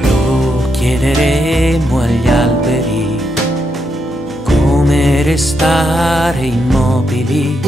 Lo chiederemo agli alberi come restare immobili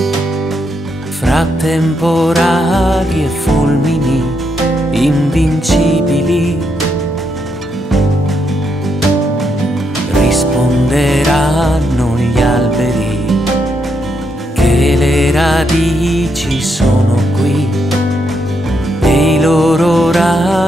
fra temporali e fulmini invincibili.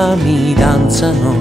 Rami danzano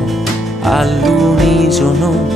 all'unisono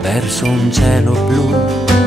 verso un cielo blu.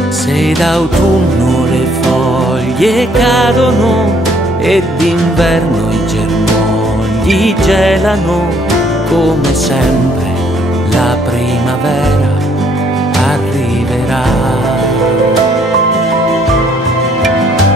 Se d'autunno le foglie cadono e d'inverno i germogli gelano, come sempre la primavera arriverà.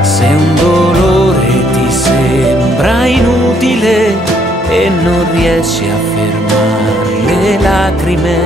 Se un dolore ti sembra inutile e non riesci a fermare le lacrime,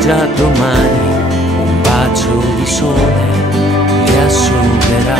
già domani un bacio di sole li.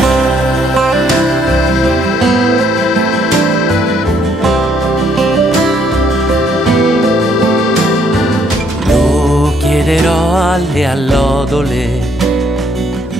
Lo chiederò alle allodole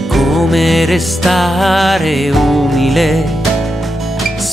come restare umile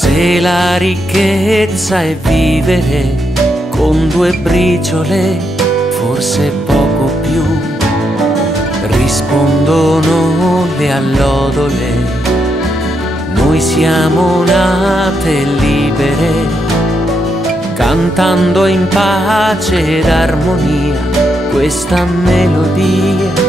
se la ricchezza è vivere con due briciole, forse poco più, rispondono le allodole, noi siamo nate libere, cantando in pace ed armonia questa melodia.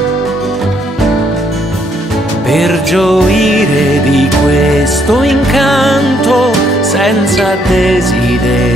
Per gioire di questo incanto senza desiderare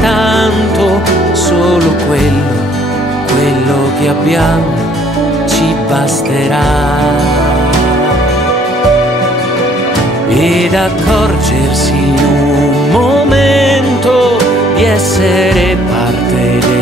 tanto, solo quello, quello che abbiamo ci basterà. Ed accorgersi in un momento di essere parte dell'immenso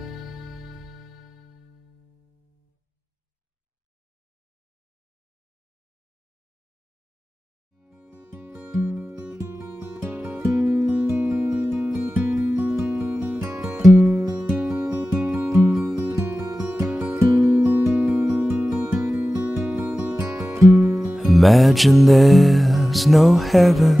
Imagine there's no heaven.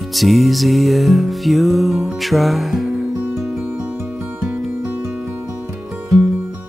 It's easy if you try.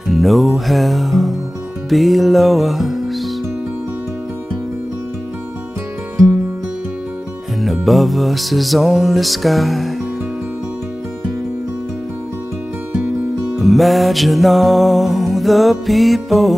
And no hell below us. And above us is only sky. Imagine all the people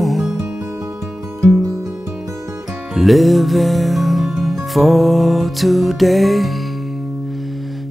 living for today.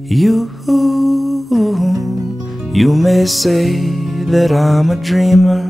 You, you may say that I'm a dreamer,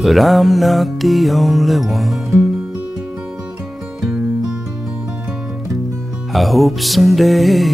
but I'm not the only one. I hope someday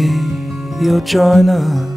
you'll join us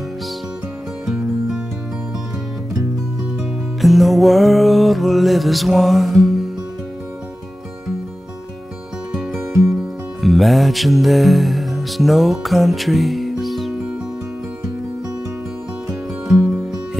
the world will live as one. Imagine there's no countries.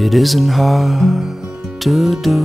It isn't hard to do.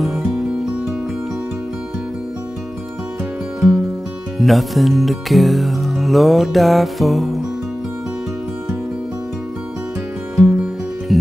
Nothing to kill or die for.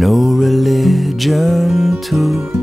No religion too.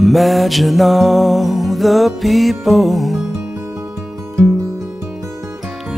Imagine all the people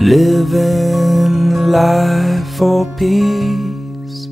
living life for peace.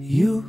You.